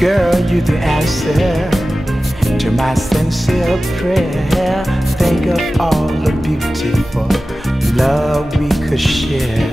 Girl, you the answer to my sincere prayer. Think of all the beautiful love we could share.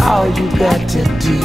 All you got to do,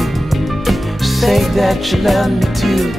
say that you love me too.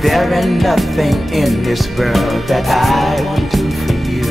There ain't nothing in this world that I won't do for you.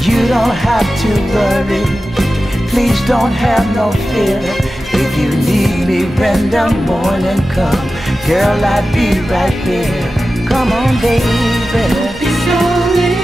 You don't have to worry, please don't have no fear. If you need me when the morning come, girl, I'll be right there. Come on, baby. Be slowly.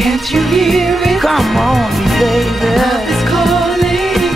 Can't you hear it? Come on, baby. Love is calling.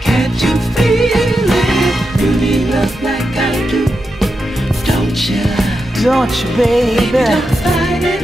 Can't you feel it? You need love like I do. Don't you? Don't you, baby? Don't fight it.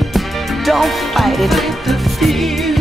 Don't fight it. Fight the feeling.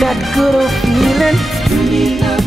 That good old feeling. You need love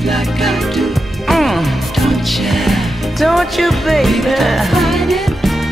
Don't you, baby? Don't fight it.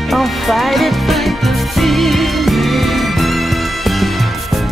Don't fight it.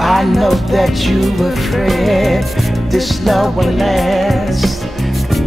I know that you are afraid this love will last.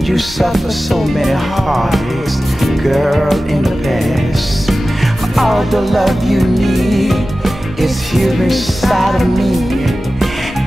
You suffer so many heartaches, girl, in the past. All the love you need is here inside of me.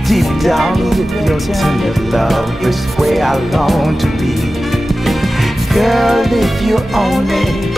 Deep down your tender love is where I long to be. Girl, if you only,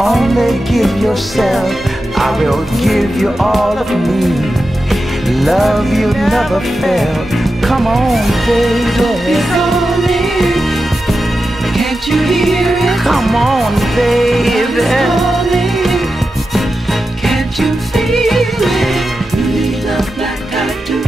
only give yourself, I will give you all of me. Love you never felt. Come on, Be baby. slowly. Can't you hear it? Come on, baby. Slowly. Can't you feel it? You need love like I do.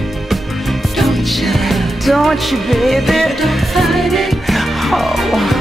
Don't you? Don't you, baby? Don't fight it. Oh,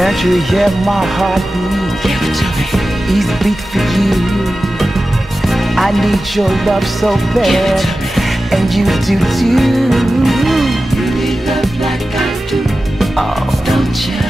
Can't you hear my heartbeat? Give it to me. Easy beat for you. I need your love so bad, and you do too. You need love like I do. Oh, Don't you?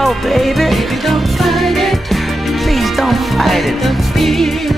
oh, baby, Baby, don't fight it. please don't fight it. the feeling.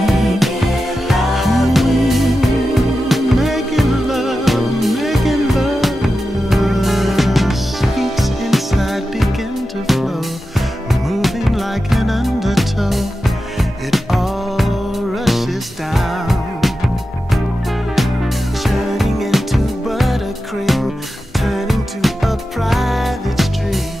into buttercream, turning to a private stream.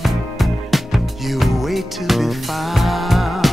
You wait to be found.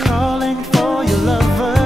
Calling for your lover.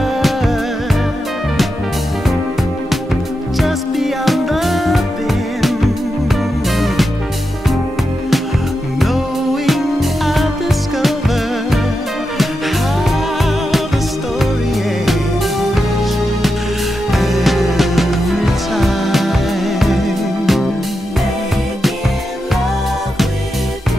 Just be out.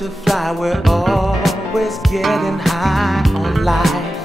to fly. We're always getting high on life.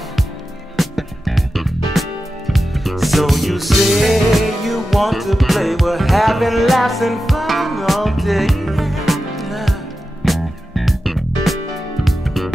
So you say you want to play. We're having laughs and fun all day.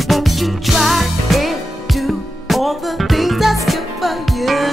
But you try and do all the things that's good for you.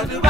Badoo